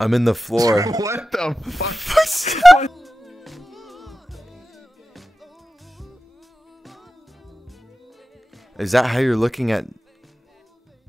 I'm in the floor. what the fuck? Is that how you're looking at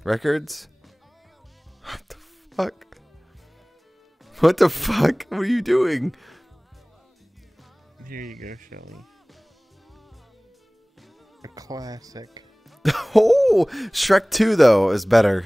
records? What the fuck? What the fuck? What are you doing? Here you go, Shelly. A classic. Oh, Shrek 2 though is better.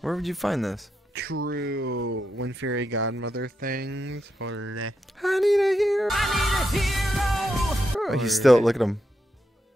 Where would you find this? True. When fairy godmother things. Holy. I need a hero. Oh, he's still look at him.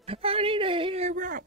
I need a hero.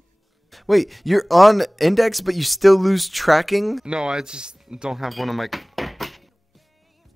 Wait, you're on index, but you still lose tracking. No, I just don't have one of my.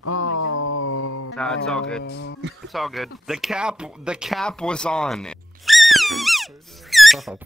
Oh. Nah, it's all good. It's all good. The cap, the cap was on. Stop.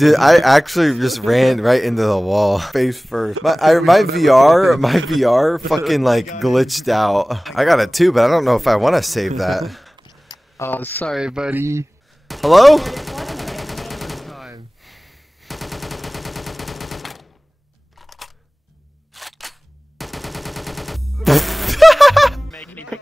Dude, I actually just ran right into the wall, face first. My I, my VR, my VR, fucking like glitched out. I got it too, but I don't know if I want to save that. Oh, sorry, buddy. Hello?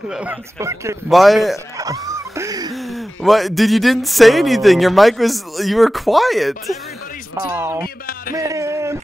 My. What? Dude, you didn't say anything. Your mic was. You were quiet. Everybody's palm. Man.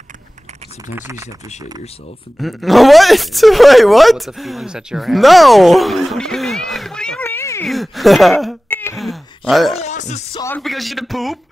Sometimes you just have to shit yourself. And What? Wait, what what? the feelings that you're having. No. What do you mean? What do you mean? I, lost a song because you had to poop?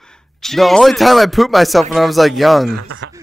the only time I pooped myself when I was like young.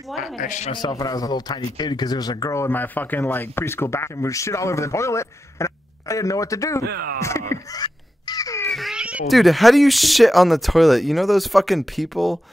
I shit myself when I was a little tiny kid because there was a girl in my fucking like preschool bathroom who shit all over the toilet, and I didn't know what to do. Dude, how do you shit on the toilet? You know those fucking people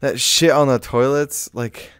that shit on the toilets, like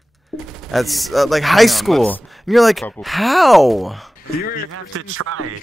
at uh, like high school, and you're like, how? You have to try.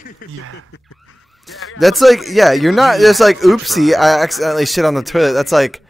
That's like, yeah, you're not just like, oopsie, I accidentally shit on the toilet. That's like,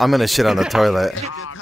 I'm gonna shit on the toilet,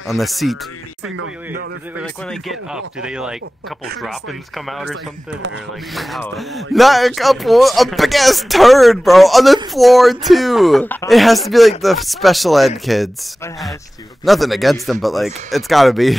on the seat. Wait, wait, wait. Like when they get up, do they like a couple droppings come out or something? Or like how? Not a couple, a big ass turd, bro, on the floor too. It has to be like the special ed kids. It has to. Nothing against them, but like, it's gotta be.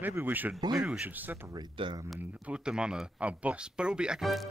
Maybe we should maybe we should separate them and put them on a, a bus, but it'll be economic.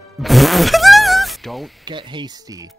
Don't get hasty.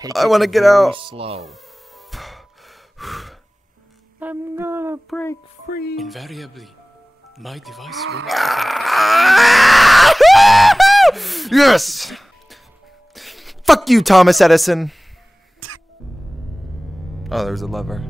Take I it wanna get out. Slow. I'm gonna break free. Invariably, my device will. Yes! Fuck you, Thomas Edison. Oh, there's a lever.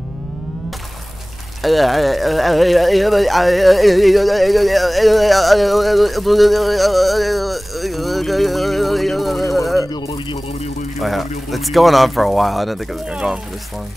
Oh, yeah. It's going on for a while. I didn't think it was gonna go on for this long.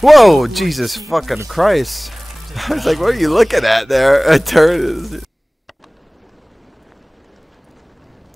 Whoa, Jesus fucking Christ! I was like, what are you looking at there? A turd is.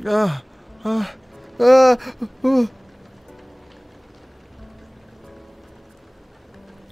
Ah, ah, ah, ah.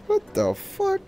What the fuck?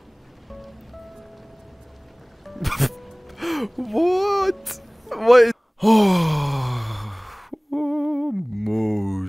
what? What? Oh,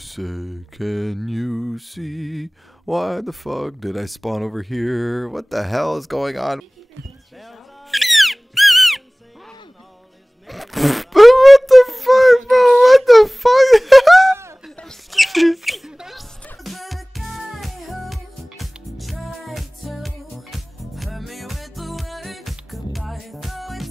Mose, can you see? Why the fuck did I spawn over here? What the hell is going on?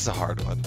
Is a hard one.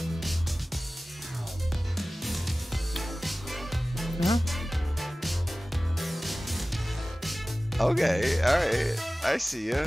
Okay, alright. I see you.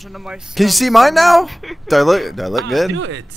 Can you see mine now? Do I look? Do I look good?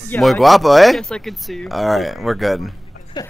Yeah, Muy I guapo, can- eh? Yes, I can see you. All right, we're good.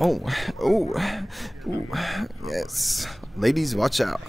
Oh, oh, ooh, yes. Ladies, watch out.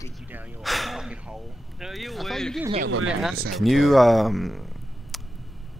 Dig you down your fucking hole. Thought you did have a Yeah. Can you um?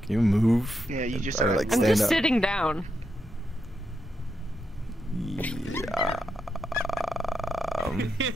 Can you move? Yeah, you just or like I'm just up? sitting down. Yeah. Um, He's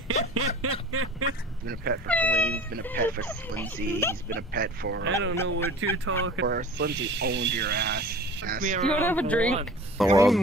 been a pet for Dwayne, he's been a pet for Slimsy, he's been a pet for... I don't know what you're talking For Slimsy owned your ass. ass. You wanna have a drink? one. the world.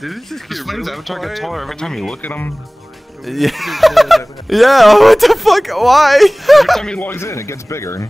Did it just Does Flame's avatar get taller every time you look at him? Yeah. yeah. What the fuck? Why? Every time he logs in, it gets bigger.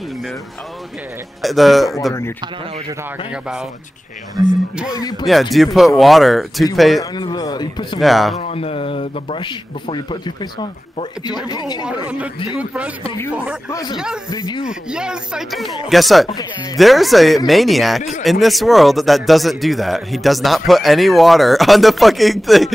What you mean? Okay. the the I don't know what you're talking about. yeah. Do you put water, toothpaste? Under the, you put some Yeah. water on the, the brush before you put toothpaste on? Or do I put water on the toothbrush before? Listen, Yes! Did you? Yes, I do. Guess what? There's a maniac in this world that doesn't do that. He does not put any water on the fucking thing.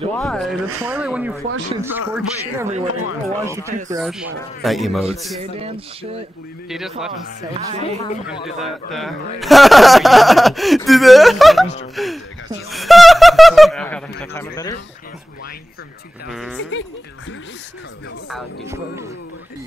Why? The toilet when you flush it squirts shit everywhere. You gotta wash the toothbrush. That emotes. Okay, damn shit. He just left. You gonna do that? Uh, do that. I got him that time of better.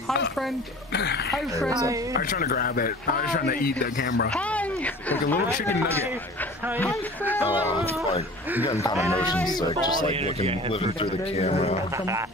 Hi, friend. Hi, friend. I was trying to grab it. I was trying to eat the camera. Hi. Like a little chicken nugget. Oh, like getting kind of motion sick, just like looking, living through the camera.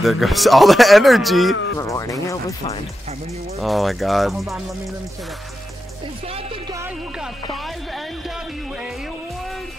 There goes all the energy. Good morning, it'll be fine. Oh my god. Hold on, let me let me say that. Is that the guy who got five NWA awards?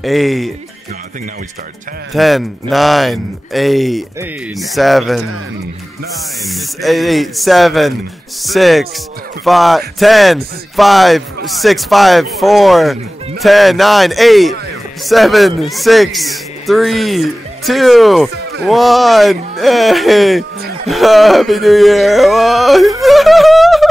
Eight, No, I think now we start. Ten. ten, nine, eight, Eight, seven, ten, nine, s- eight, seven, six, five, ten, five, six, five, four, ten, nine, eight, seven, six, three, two, one. Hey, happy New Year!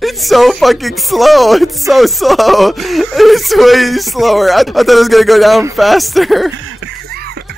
It's so fucking slow. It's so slow. It's way slower. I, I thought it was gonna go down faster.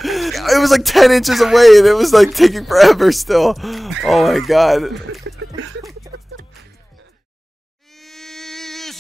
It was like 10 inches away and it was like taking forever still. Oh my god.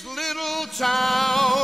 little town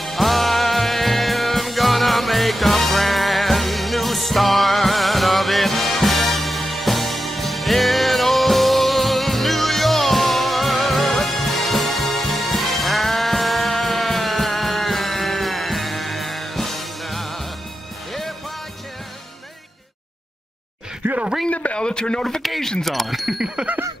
ring the bell to turn notifications on.